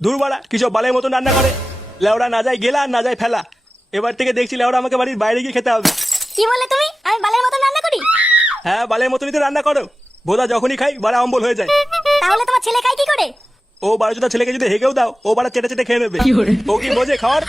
দূর বাড়া কিসব বালের মতন রান্না করে? লেওড়া না যায় গেলা না যায় ফেলা। এবার থেকে দেখছি লেওড়া আমাকে বাড়ির বাইরে গিয়ে খেতে হবে। কি বলে তুমি? আমি বালের মতন রান্না করি? হ্যাঁ বালের মতনই তো রান্না করো। বোধা যখনই খাই বাড়া অম্বল হয়ে যায়। তাহলে তোমার ছেলে খায় কি করে? ও বারোজোটা ছেলেকে যদি হেগেও দাও ও বাড়া চেটে চেটে খেয়ে নেবে। ও কি বোঝে খাওয়ার?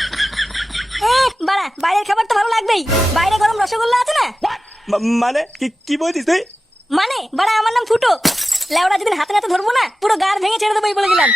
এ, বাড়া বাইরের খাবার তো ভালো লাগবেই। বাইরে গরম রসগোল্লা আছে না? মানে? কি কি বলছিস তুই? মানে? বাড়া আমার নাম ফুটো। লেওড়া যেদিন হাতে নাতে ধরবো না পুরো গার ভেঙে ছেড়ে দেবো এই বলে দিলাম।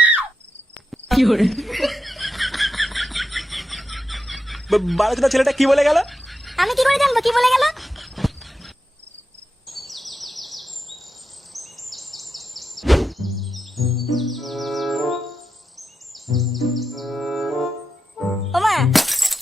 বারোজোটা ছেলেটা কি বলে গেল? আমি কি করে জানব? কি বলে গেল? ওমা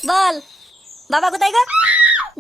বল। বাবা কোথায় গো?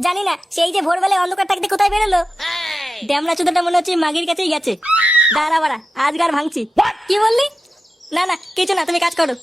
জানি না সেই যে ভোরবেলায় অন্ধকার থাকতে কোথায় বেরোলো? ড্যামরা চুদাটা মনে হচ্ছে মাগির কাছেই গেছে। দাঁড়া বাড়া আজকার ভাঙছি। কি বললি? না না, কিছু না, তুমি কাজ করো।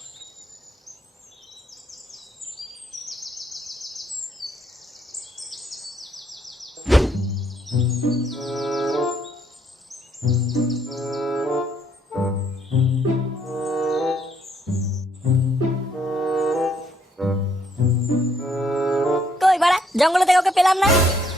কই জঙ্গলে থেকে ওকে পেলাম না?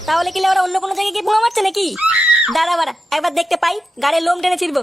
তাহলে কি ওরা অন্য কোনো জায়গায় গিয়ে বোমা মারছে নাকি? দাঁড়া বাড়া, একবার দেখতে পাই গাড়ির লোম টেনে ছিড়বো।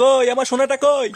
কই আমার সোনাটা কই?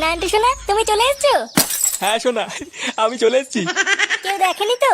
নাইনটি শোনা তুমি চলে এসছো? হ্যাঁ সোনা আমি চলে এসেছি। কেউ দেখেনি তো?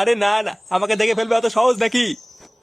আরে না না আমাকে দেখে ফেলবে অত সহজ নাকি?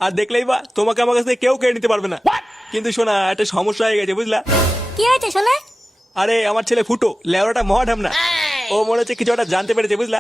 আর দেখলেই বা তোমাকে আমার কাছ থেকে কেউ কেড়ে নিতে পারবে না। কিন্তু শোনা একটা সমস্যা হয়ে গেছে বুঝলা? কি হয়েছে শোনা আরে আমার ছেলে ফুটো লেওড়াটা মহাঢাম না। ও মনে হচ্ছে কিছু একটা জানতে পেরেছে বুঝলা?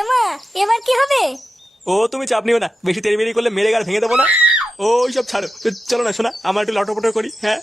এমা এবার কি হবে? ও তুমি চাপ নিও না বেশি তেড়ি বেরি করলে মেরে গার ভেঙে দেবো না। ওই সব ছাড়ো। চলো না শোনা আমার একটু লটপট করি হ্যাঁ?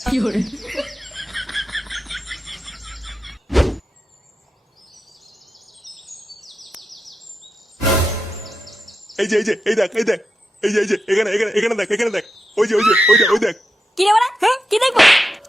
এই যে এই যে এই দেখ এই দেখ এই যে এই যে এখানে এখানে এখানে দেখ এখানে দেখ। ওই যে ওই যে ওই দেখ ওই দেখ। কি রে বাড়া হ্যাঁ কি দেখব?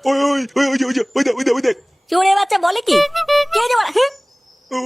ওই ওই ওই ওই যে ওই যে ওই দেখ ওই দেখ ওই দেখ। চোরে বাচ্চা বলে কি? কি হ্যাঁ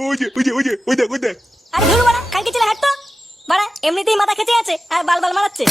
ওই যে ওই যে ওই যে ওই দেখ ওই দেখ। আরে ধরু বাড়া কালকে চলে হাঁটতো। বাড়া এমনিতেই মাথা আছে আর বাল বাল মারাচ্ছে।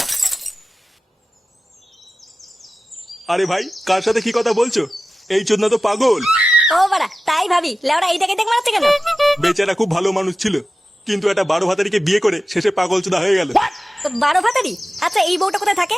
আরে ভাই কার সাথে কি কথা বলছো? এই চোদনা তো পাগল। ও বাড়া তাই ভাবি লেওড়া এইটাকে দেখ মারাচ্ছে কেন? বেচারা খুব ভালো মানুষ ছিল কিন্তু একটা বারো ভাতারিকে বিয়ে করে শেষে পাগল চোদা হয়ে গেল। বারো ভাতারি? আচ্ছা এই বউটা কোথায় থাকে?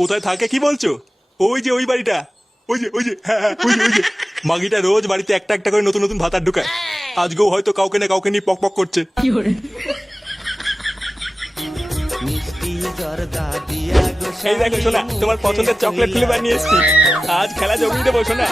কোথায় থাকে কি বলছো? ওই যে ওই বাড়িটা। ওই যে ওই যে হ্যাঁ হ্যাঁ ওই যে ওই যে। মাগিটা রোজ বাড়িতে একটা একটা করে নতুন নতুন ভাতার ঢুকায়। আজকেও হয়তো কাউকে না কাউকে নিয়ে পক পক করছে এই দেখো শোনা তোমার পছন্দের চকলেট ফ্লেভার নিয়ে এসেছি। আজ খেলা জমিয়ে দেবো শোনা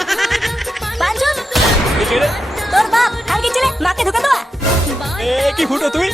কে? তোর বাপ কালকে ছেলে মাকে ঢুকে দেওয়া। এ কি ফুটো তুই?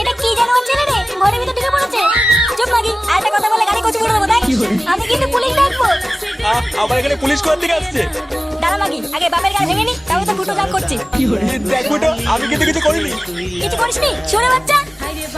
এটা কি যেন হচ্ছে রে? ঘরের ভিতর ঢুকে পড়েছে। চুপ মাগি আর একটা কথা বলে গাড়ি কচু করে দেবো দেখ। আমি কিন্তু পুলিশ ডাকবো আহ, আবার এখানে পুলিশ কোয়ার দিকে আসছে? দাঁড়া মাগি আগে বাপের গাড়ি ভেঙে নি তারপর তো ফুটো কাম করছি। এ, দেখ ফুটো আমি কিন্তু কিছু করিনি। কিছু করিসনি শুনে বাচ্চা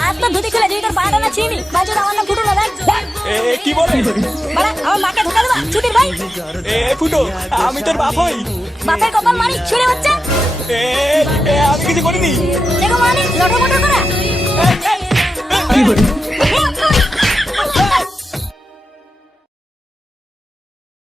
আজ তো ধুতি খুলে যদি তোর পাড়াটা না ছিনি বাজু আমার নাম ফুটো না দেখ। এ কি বলে? বাড়া আমার মাকে ঢুকে দেবা ছুটির ভাই। এ ফুটো আমি তোর বাপ হই। বাপের কপাল মারি ছুড়ে বাচ্চা। এ আমি কিছু করিনি। দেখো মানি করা।